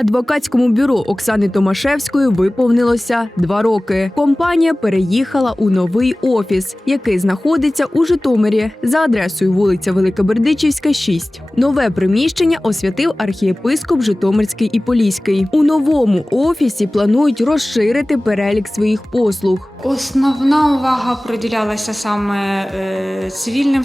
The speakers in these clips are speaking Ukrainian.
Адвокатському бюро Оксани Томашевської виповнилося два роки. Компанія переїхала у новий офіс, який знаходиться у Житомирі за адресою вулиця Великобердичівська, 6. Нове приміщення освятив архієпископ Житомирський і Поліський. У новому офісі планують розширити перелік своїх послуг. Основна увага приділялася саме е, цивільним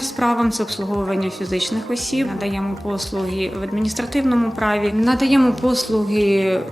справам з обслуговування фізичних осіб. Надаємо послуги в адміністративному праві, надаємо послуги е,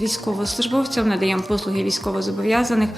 військовослужбовцям, надаємо послуги військовозобов'язаних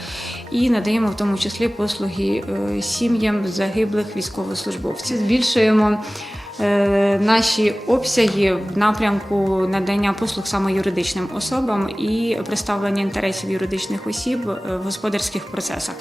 і надаємо в тому числі послуги е, сім'ям загиблих військовослужбовців. Збільшуємо наші обсяги в напрямку надання послуг саме юридичним особам і представлення інтересів юридичних осіб е, в господарських процесах.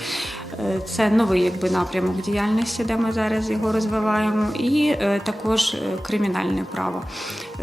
Е, Це новий якби напрямок діяльності, де ми зараз його розвиваємо, і е, також е, кримінальне право.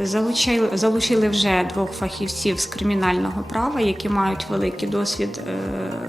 Залучили, залучили вже двох фахівців з кримінального права, які мають великий досвід е,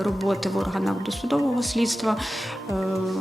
роботи в органах досудового слідства, е,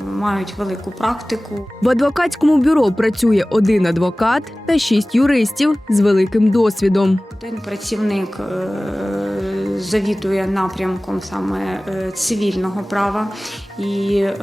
мають велику практику. В адвокатському бюро працює один адвокат та шість юристів з великим досвідом. Один працівник е, завідує напрямком саме е, цивільного права і е,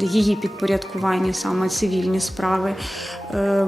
її підпорядкування саме цивільні справи.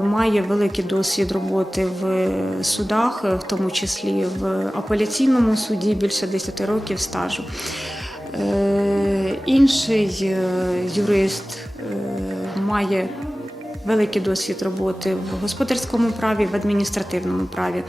Має великий досвід роботи в судах, в тому числі в апеляційному суді більше 10 років стажу. Інший юрист має великий досвід роботи в господарському праві, в адміністративному праві.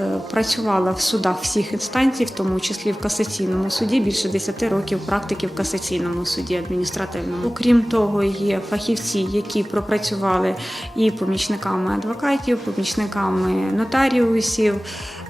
Е, Працювала в судах всіх інстанцій, в тому числі в касаційному суді, більше 10 років практики в касаційному суді адміністративному. Окрім того, є фахівці, які пропрацювали і помічниками адвокатів, помічниками нотаріусів.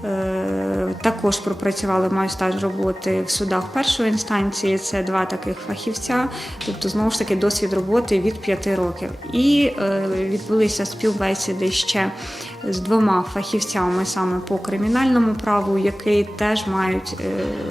Е, Також пропрацювали мають стаж роботи в судах першої інстанції. Це два таких фахівця, тобто знову ж таки досвід роботи від 5 років. І е, відбулися співбесіди ще з двома фахівцями саме по кримінальному праву, які теж мають е,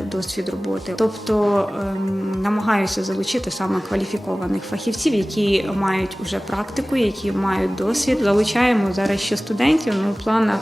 досвід роботи. Тобто ем, намагаюся залучити саме кваліфікованих фахівців, які мають вже практику, які мають досвід. Залучаємо зараз ще студентів. Ну, в планах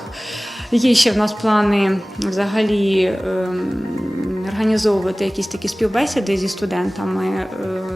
є ще в нас плани взагалі. Організовувати якісь такі співбесіди зі студентами.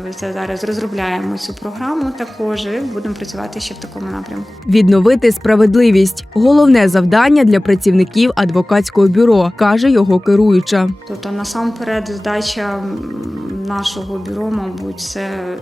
Е, Це зараз розробляємо цю програму також. і Будемо працювати ще в такому напрямку. Відновити справедливість головне завдання для працівників адвокатського бюро, каже його керуюча. Тобто, насамперед, здача нашого бюро, мабуть, це е,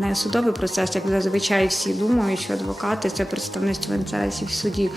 не судовий процес, як зазвичай всі думають, що адвокати це представництво інтересів в суді.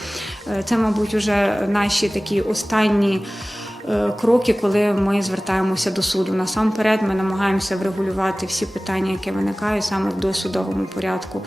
Е, Це, мабуть, вже наші такі останні. Е, Кроки, коли ми звертаємося до суду. Насамперед, ми намагаємося врегулювати всі питання, які виникають саме в досудовому порядку.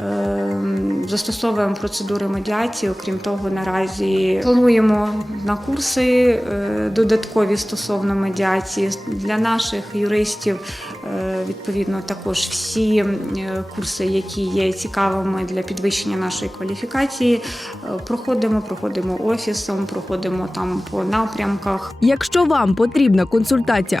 Ем, Застосовуємо процедури медіації. Окрім того, наразі плануємо на курси е, додаткові стосовно медіації для наших юристів. Е, Відповідно, також всі е, курси, які є цікавими для підвищення нашої кваліфікації, е, проходимо, проходимо офісом, проходимо там по напрямках. Якщо вам потрібна консультація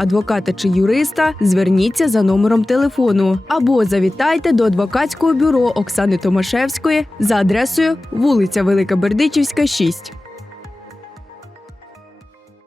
адвоката чи юриста, зверніться за номером телефону або завітайте до адвокатського бюро Оксани Томашевської за адресою вулиця Велика Бердичівська, 6.